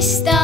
した。